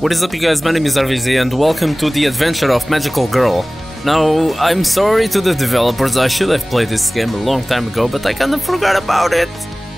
What is up you guys, my name is RVZ and welcome to the adventure of Magical Girl. Now, I'm sorry to the developers, I should have played this game a long time ago, but I kinda forgot about it.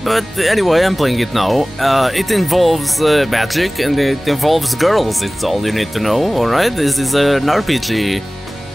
But anyway, I'm playing it now. Uh, it involves uh, magic and it involves girls, it's all you need to know, alright? This is an RPG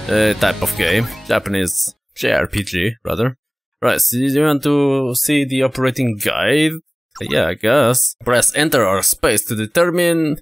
uh, type of game, Japanese JRPG, rather. Right, so you want to see the operating guide? Yeah, I guess. Press enter or space to determine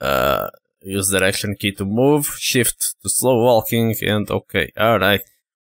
uh, use the action key to move, shift to slow walking, and okay, alright.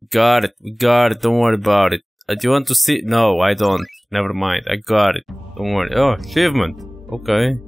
Got it, we got it, don't worry about it. Uh, do you want to see? No, I don't. Never mind, I got it. Don't worry. Oh, achievement. Okay.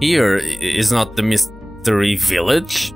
Here is not the mystery village.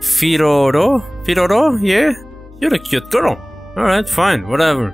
Firoro? Firoro? Yeah? You're a cute girl. Alright, fine, whatever.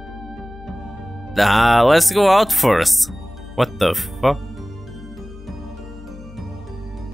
Ah, let's go out first. What the fuck?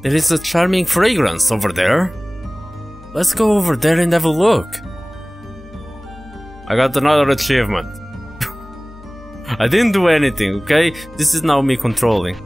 There is a charming fragrance over there. Let's go over there and have a look. I got another achievement. I didn't do anything, okay? This is now me controlling.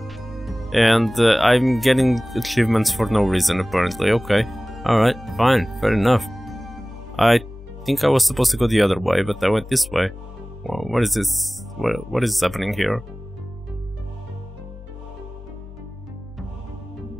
And uh, I'm getting achievements for no reason, apparently. Okay. Alright, fine. Fair enough. I think I was supposed to go the other way, but I went this way. Well, what is this? What, what is happening here?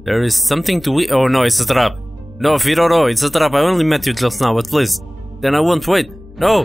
There is something to eat. Oh no, it's a trap. No, Firoro, it's a trap. I only met you just now, but please. Then I won't wait. No!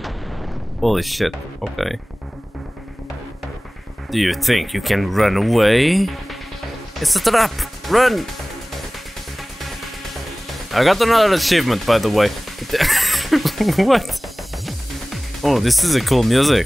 Holy shit. Okay. Do you think you can run away? It's a trap! Run! I got another achievement, by the way. what? Oh, this is a cool music.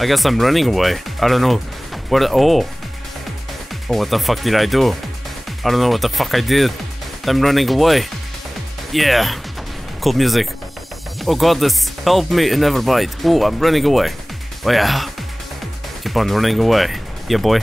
I guess I'm running away. I don't know. What? Oh. Oh, what the fuck did I do? I don't know what the fuck I did. I'm running away. Yeah. Cool music. Oh god, this help me. Never mind. Oh, I'm running away. Oh yeah. Keep on running away. Yeah, boy.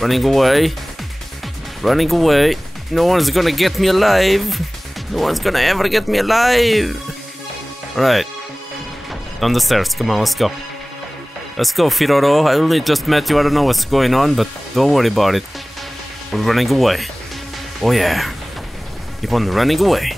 Running away. Running away. No one's gonna get me alive. No one's gonna ever get me alive. Alright. Down the stairs. Come on, let's go. Let's go, Firoro. I only just met you. I don't know what's going on, but don't worry about it. We're running away. Oh yeah. Keep on running away.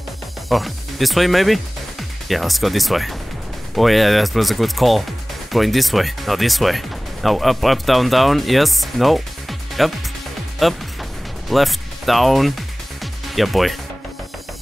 Oh, this way maybe? Yeah, let's go this way. Oh yeah, that was a good call. Going this way. No, this way. Now up, up, down, down. Yes. No. Up. Up. Left. Down. Yeah, boy.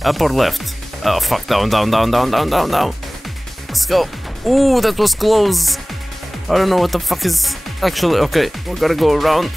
Up or left? Oh, fuck. Down, down, down, down, down, down, down. Let's go. Ooh, that was close. I don't know what the fuck is actually... Okay, we gotta go around.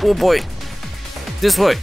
Oh boy. This way.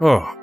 Oh.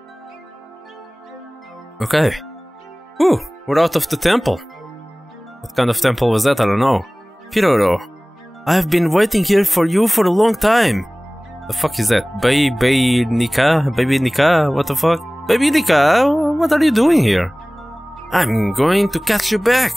Okay. Ooh, we're out of the temple. What kind of temple was that? I don't know. Firoro, I've been waiting here for you for a long time. The fuck is that? Baby Nika? Baby Nika? What the fuck? Baby Nika, what are you doing here? I'm going to catch you back.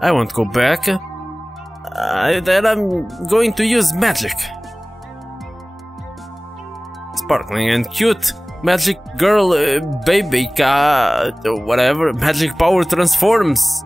I won't go back. Uh, then I'm going to use magic. Sparkling and cute. Magic girl, uh, baby cat, whatever. Magic power transforms.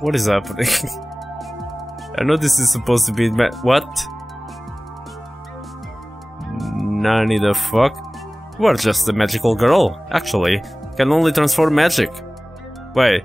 What is happening? I know this is supposed to be what? Nani the fuck? You are just a magical girl, actually. Can only transform magic. Wait,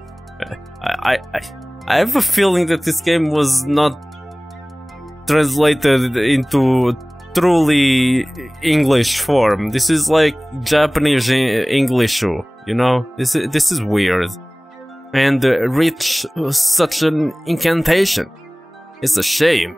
I, I, I have a feeling that this game was not translated into truly English form. This is like Japanese English, you know? This is, this is weird. And uh, reach such an incantation. It's a shame.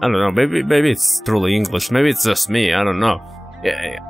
I don't know, maybe maybe it's truly English, maybe it's just me, I don't know.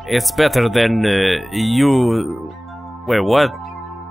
It's better than uh, you... Wait, what?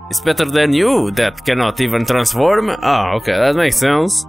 It's better than you that cannot even transform? Ah, oh, okay, that makes sense.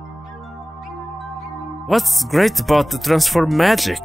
What's great about the transform magic?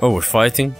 Oh, we're fighting?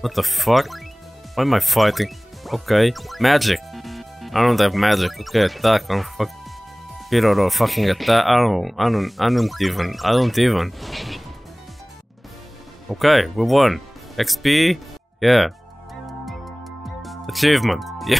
What the fuck? Why am I fighting? Okay, magic. I don't have magic. Okay, attack. I don't fuck. Piroro, fucking attack. I don't. I don't. I don't even. I don't even. Okay, we won. XP. Yeah. Achievement. Yeah.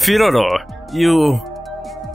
Firoro, you.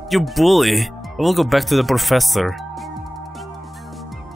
You bully. I will go back to the professor.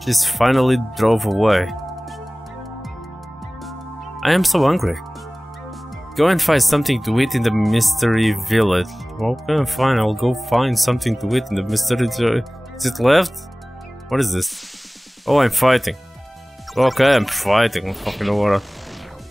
She's finally drove away. I am so hungry. Go and find something to eat in the mystery village. Okay, fine, I'll go find something to eat in the mystery... Is it left? What is this? Oh, I'm fighting. Okay, I'm fighting. I'm fucking I...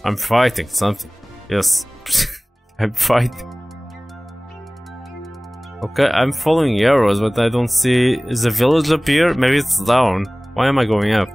I'm fighting something. Yes. I'm fighting. Okay, I'm following arrows, but I don't see... Is the village up here? Maybe it's down. Why am I going up?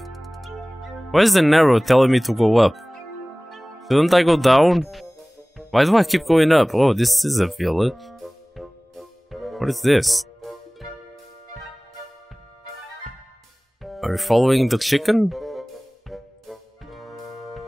Why is the arrow telling me to go up? Shouldn't I go down? Why do I keep going up? Oh, this is a village. What is this? Are you following the chicken?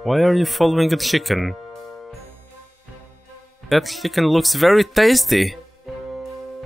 Why are you following the chicken? That chicken looks very tasty.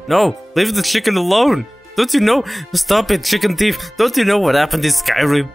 No, leave the chicken alone. Don't you know? Stop it, chicken thief. Don't you know what happened in Skyrim?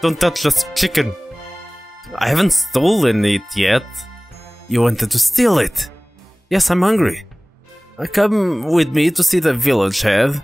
Don't touch the chicken. I haven't stolen it yet. You wanted to steal it. Yes, I'm hungry. Uh, come with me to see the village head.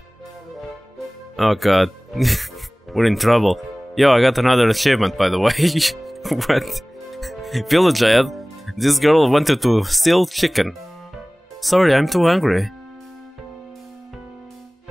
Oh god. We're in trouble. Yo, I got another achievement by the way. what? Village head. This girl wanted to steal chicken. Sorry, I'm too hungry.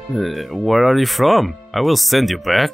Uh, where are you from? I will send you back.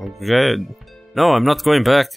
Okay. No, I'm not going back.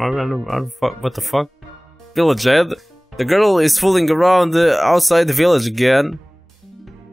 What the fuck? Village Ed? The girl is fooling around outside the village again.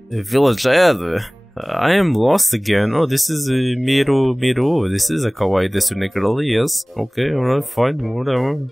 Village? Uh, I am lost again. Oh, this is uh, Miru Miru. This is a kawaii desune girl, yes. Okay, alright, fine, whatever.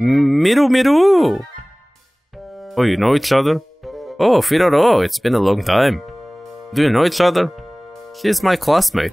Miru Miru! Oh, you know each other? Oh, Firoro, it's been a long time. Do you know each other? She's my classmate.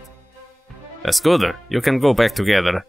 That's good, you can go back together.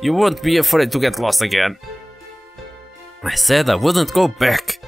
You won't be afraid to get lost again. I said I wouldn't go back.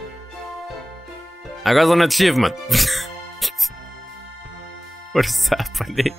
I got an achievement. what is happening?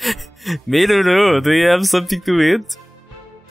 Miruru, do you have something to eat?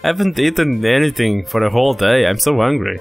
I haven't eaten anything for a whole day, I'm so hungry.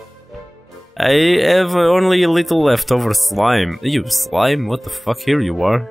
I have only a little leftover slime. You slime? What the fuck? Here you are.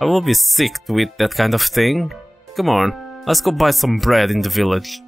I will be sick to eat that kind of thing. Come on, let's go buy some bread in the village.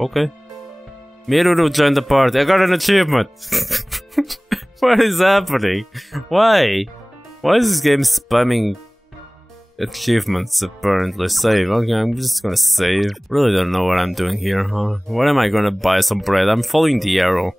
Okay. Miruru joined the party. I got an achievement. what is happening? Why? Why is this game spamming achievements apparently? Save. Okay, I'm just gonna save. Really don't know what I'm doing here, huh? What am I gonna buy some bread? I'm following the arrow.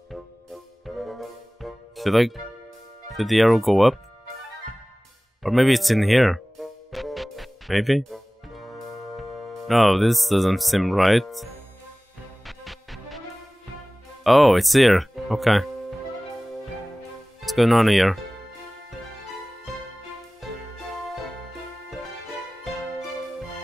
Should I... Should the arrow go up? Or maybe it's in here. Maybe? No, this doesn't seem right. Oh, it's here. Okay. What's going on here?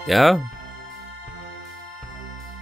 Yeah?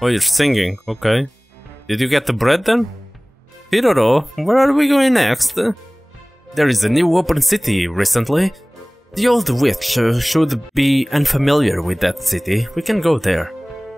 Oh, you're singing. Okay. Did you get the bread then? Hiroro, where are we going next? There is a new open city recently. The old witch uh, should be unfamiliar with that city. We can go there.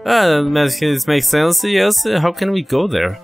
Ah, that makes sense, yes. How can we go there?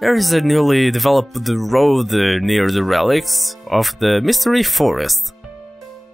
There is a newly developed road near the relics of the Mystery Forest.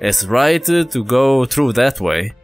It's right to go through that way.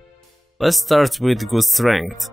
Let's start with good strength.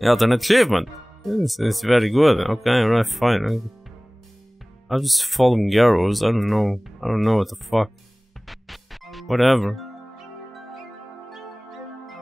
Yeah, an achievement. It's, it's very good. Okay, right, fine. I'm just following arrows. I don't know. I don't know what the fuck. Whatever.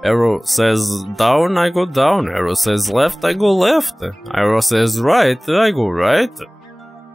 Arrow says down, I go down. Arrow says left, I go left. Arrow says right, I go right.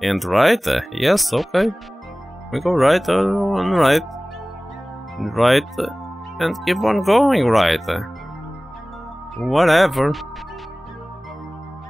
And right, yes, okay. We go right uh, on right. Right, uh, and keep on going right. Whatever.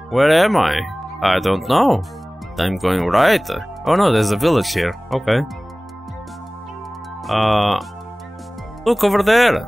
Where am I? I don't know. I'm going right. Oh no, there's a village here. Okay. Uh, look over there.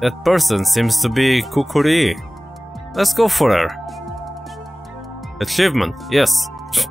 That person seems to be Kukuri. Let's go for her. Achievement, yes.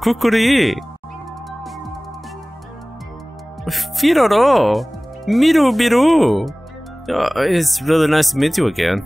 Kukuri! Firoro! Miru Miru! Oh, it's really nice to meet you again.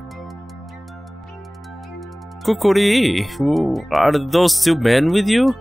Kukuri, are those two men with you?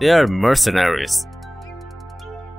They are mercenaries.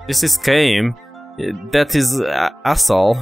This is Kaim. That is uh, Asal.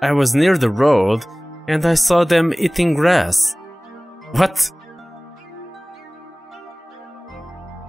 I was near the road and I saw them eating grass. What?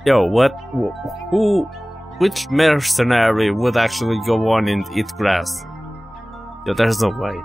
Yo, what? Who? Which mercenary would actually go on and eat grass? Yo, there's no way.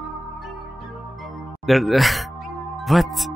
There. what?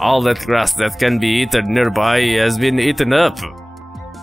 All that grass that can be eaten nearby has been eaten up.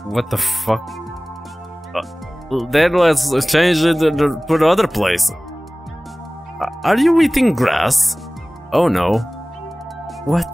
What the fuck? Uh, then let's change it to put other place. Are you eating grass? Oh no. What?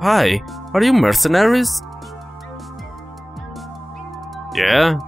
Hi, are you mercenaries? Yeah?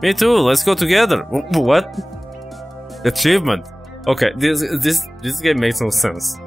Me too, let's go together. What? Achievement. Okay, this this this game makes no sense.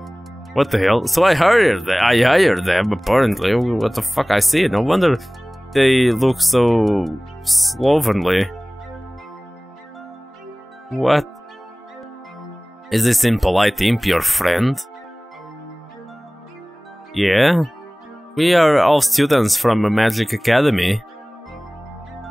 What the hell? So I hired them. I hired them apparently. What the fuck? I see. No wonder they look so slovenly. What? Is this impolite imp your friend? Yeah? We are all students from a magic academy.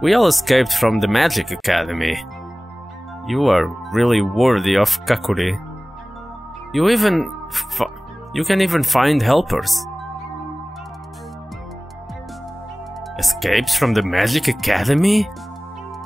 We all escaped from the magic academy. You are really worthy of Kakuri. You even... you can even find helpers. Escapes from the magic academy?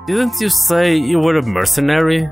Didn't you say you were a mercenary?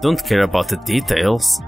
Don't care about the details.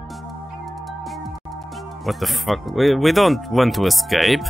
What the fuck? We, we don't want to escape.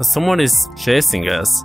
Someone is chasing us.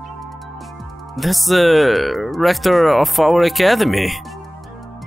That's the uh, rector of our academy.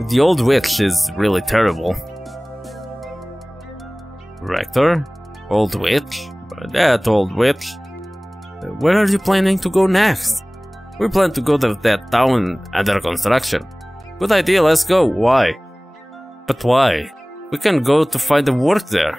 The old witch is really terrible. Rector? Old witch? That old witch. Where are you planning to go next? We plan to go to that town under construction. Good idea, let's go. Why? But why? We can go to find the work there.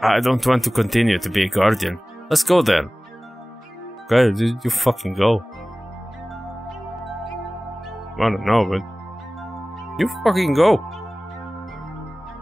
I don't want to continue to be a guardian. Let's go then. Okay, you fucking go. I don't know, but you fucking go.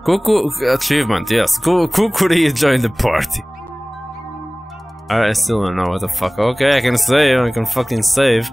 Kuku achievement, yes. Kukuri joined the party. I still don't know what the fuck. Okay, I can save. I can fucking save.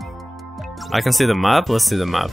I can see the map. Let's see the map.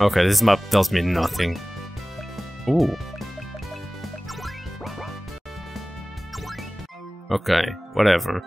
Okay, this map tells me nothing. Ooh. Okay, whatever.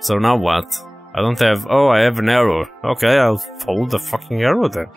So now what? I don't have... Oh, I have an arrow. Okay, I'll follow the fucking arrow then.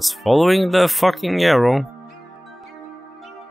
Just following the fucking arrow.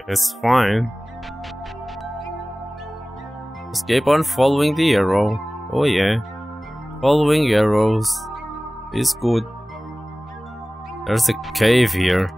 It's fine. Just keep on following the arrow. Oh yeah. Following arrows is good. There's a cave here.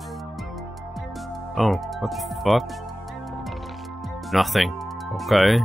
Oh, what the fuck? Nothing. Okay.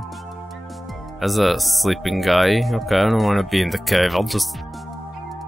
As a sleeping guy. Okay, I don't want to be in the cave. I'll just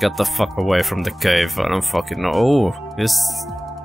get the fuck away from the cave. I don't fucking know. Oh, this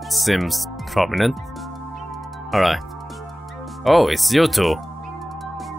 seems prominent. Alright. Oh, it's you two.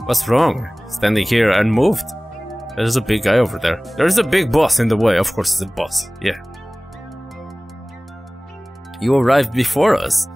What's wrong? Standing here unmoved? There's a big guy over there. There's a big boss in the way. Of course, it's a boss. Yeah. You arrived before us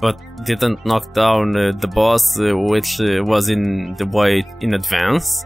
but didn't knock down uh, the boss uh, which uh, was in the way in advance?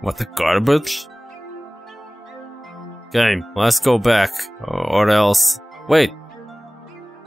What a garbage. Game, let's go back, or else... Wait!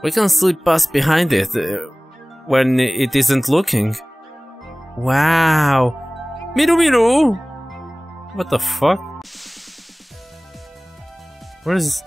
We can slip past behind it uh, when it isn't looking. Wow! Miru Miru! What the fuck? Where is...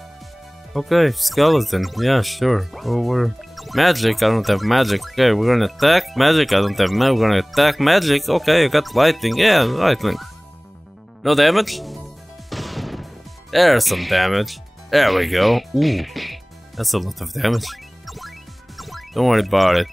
Okay, skeleton. Yeah, sure. Oh, we're... Magic, I don't have magic. Okay, we're gonna attack. Magic, I don't have magic. We're gonna attack. Magic, okay, I got lightning. Yeah, lightning. No damage? There's some damage. There we go. Ooh, that's a lot of damage. Don't worry about it.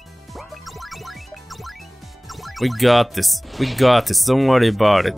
We got this. We got this. Don't worry about it.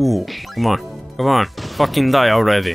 Ooh, come on. Come on. Fucking die already.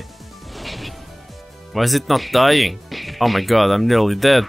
Why is it not dying? Oh my god, I'm nearly dead.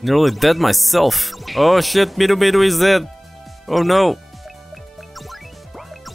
Nearly dead myself. Oh shit, Miru Miru is dead. Oh no.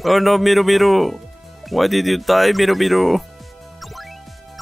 Oh no, Miru Miru. Why did you die, Miru Miru?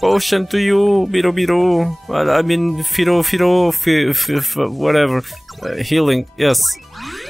potion to you, Biru. Well, I mean, Firu Firu, f f whatever. Uh, healing, yes.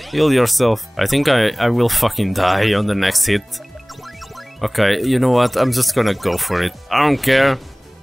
Heal yourself. I think I, I will fucking die on the next hit. Okay, you know what? I'm just gonna go for it. I don't care.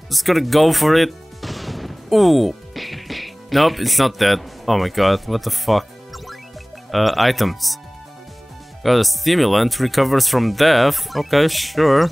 Just gonna go for it. Ooh. Nope, it's not that. Oh my god, what the fuck? Uh, items. Got a stimulant, recovers from death. Okay, sure.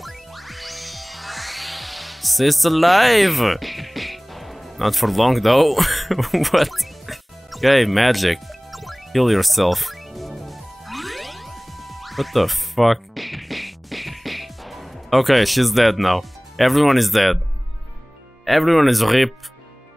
Stays alive! Not for long though. what? Okay, magic. Heal yourself. What the fuck? Okay, she's dead now. Everyone is dead. Everyone is rip.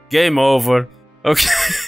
Game over. Okay.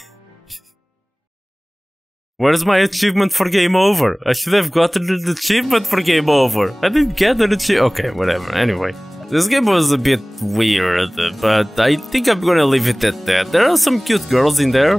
Where's my achievement for game over? I should have gotten the achievement for game over. I didn't get the achievement. Okay, whatever. Anyway. This game was a bit weird, but I think I'm gonna leave it at that. There are some cute girls in there,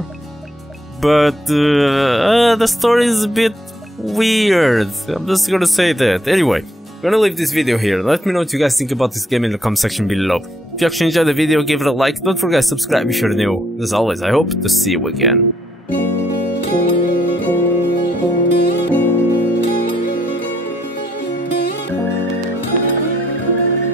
but uh, uh, the story is a bit weird. I'm just gonna say that. Anyway, I'm gonna leave this video here. Let me know what you guys think about this game in the comment section below. If you actually enjoyed the video, give it a like. Don't forget to subscribe if you're new. As always, I hope to see you again.